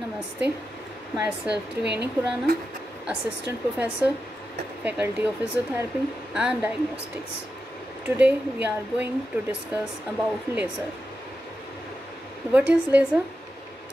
Namaste. Myself Triveni Khurana, Assistant Professor, Faculty of Physiotherapy and Diagnostics. Today we are going to discuss about laser. What is laser?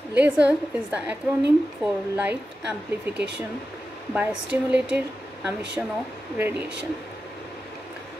Laser is the acronym for light amplification by stimulated emission of radiation.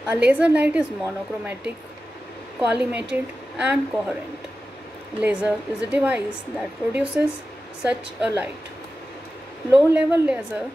A laser light is monochromatic, collimated and coherent. Laser is a device that produces such a light. Low level laser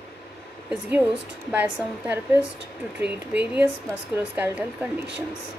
is used by some therapists to treat various musculoskeletal conditions.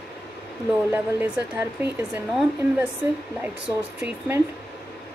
Low level laser therapy is a non invasive light source treatment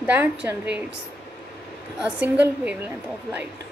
that generates a single wavelength of light.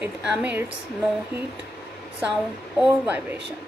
It emits no heat, sound, or vibration.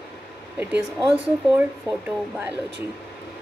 It is also called photobiology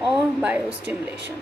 or biostimulation.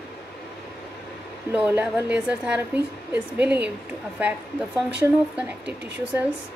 Low level laser therapy is believed to affect the function of connective tissue cells,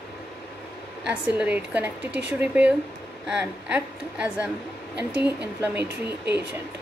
accelerate connective tissue repair, and act as an anti inflammatory agent.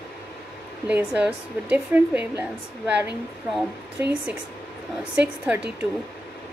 Lasers with different wavelengths varying from 632 uh,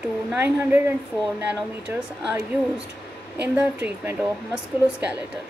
to 904 nanometers are used in the treatment of musculoskeletal.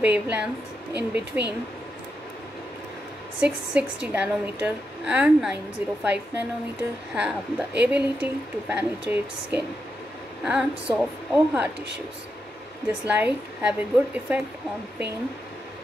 Wavelength in between 660 nanometer and 905 nanometer have the ability to penetrate skin and soft or hard tissues. This light have a good effect on pain,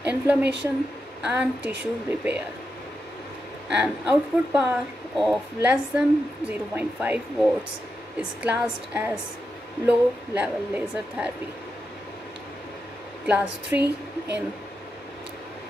inflammation and tissue repair. An output power of less than 0.5 volts is classed as low level laser therapy. Class 3 in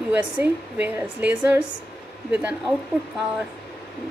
USA, whereas lasers with an output power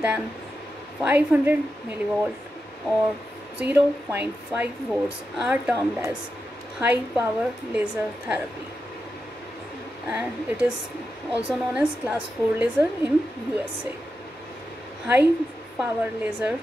than 500 millivolt or 0.5 volts are termed as high power laser therapy and it is also known as class 4 laser in USA. High power laser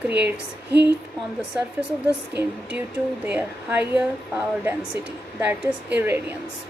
creates heat on the surface of the skin due to their higher power density that is irradiance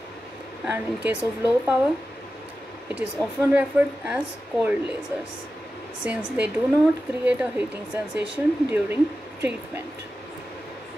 and in case of low power it is often referred as cold lasers since they do not create a heating sensation during treatment.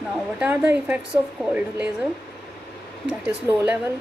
Now what are the effects of cold laser that is low level?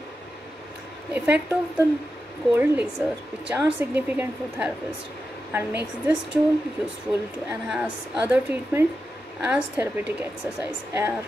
Effect of the cold laser which are significant for therapists and makes this tool useful to enhance other treatment as therapeutic exercise air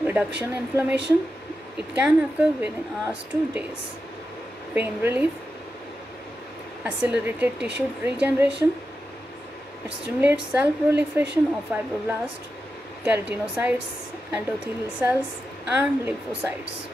reduction inflammation it can occur within hours to days. Pain relief, accelerated tissue regeneration. It stimulates cell proliferation of fibroblasts, keratinocytes, endothelial cells, and lymphocytes.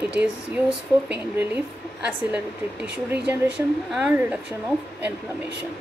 It is used for pain relief, accelerated tissue regeneration, and reduction of inflammation.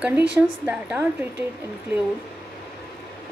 Conditions that are treated include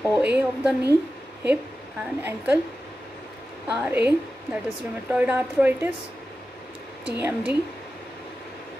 OA of the knee, hip, and ankle, RA that is rheumatoid arthritis, TMD,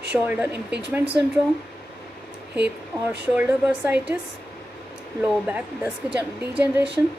shoulder impingement syndrome, hip or shoulder bursitis, low back disc degeneration,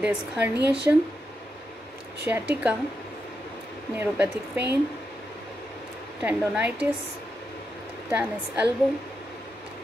disc herniation, sciatica, neuropathic pain, tendonitis, tennis elbow,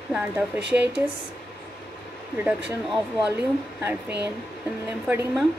plantar fasciitis, reduction of volume and pain in lymphedema,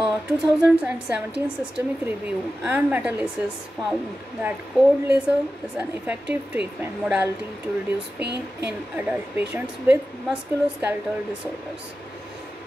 a 2017 systemic review and meta-analysis found that cold laser is an effective treatment modality to reduce pain in adult patients with musculoskeletal disorders.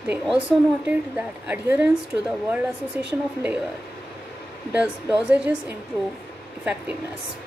They also noted that adherence to the World Association of Laser does dosages improve effectiveness.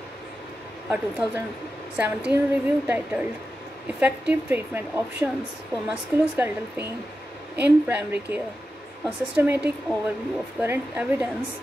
A 2017 review titled Effective Treatment Options for Musculoskeletal Pain in Primary Care a systematic overview of current evidence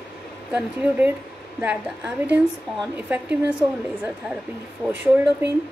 concluded that the evidence on effectiveness of laser therapy for shoulder pain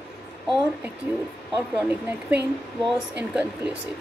or acute or chronic neck pain was inconclusive.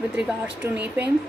With regards to knee pain,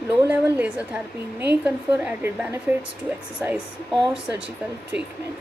low level laser therapy may confer added benefits to exercise or surgical treatment.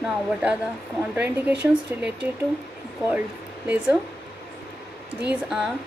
Now, what are the contraindications related to cold laser? These are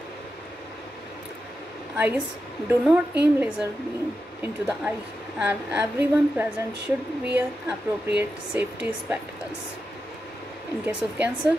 eyes do not aim laser beam into the eye and everyone present should wear appropriate safety spectacles. In case of cancer,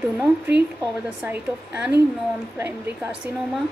do not treat over the site of any non-primary carcinoma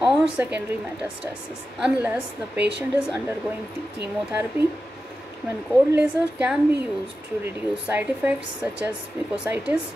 or secondary metastasis unless the patient is undergoing chemotherapy. When cold laser can be used to reduce side effects such as mucositis,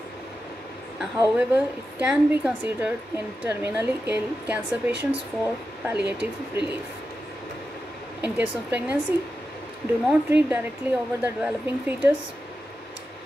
however, it can be considered in terminally ill cancer patients for palliative relief. In case of pregnancy, do not treat directly over the developing fetus.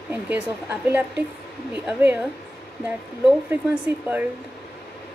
In case of epileptic, be aware that low frequency pulsed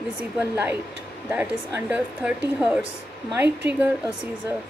visible light that is under 30 Hz might trigger a seizure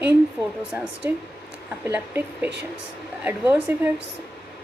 in photosensitive epileptic patients. The adverse effects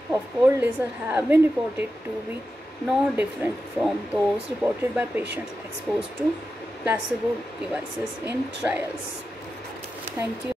of cold laser have been reported to be no different from those reported by patients exposed to placebo devices in trials. Thank you.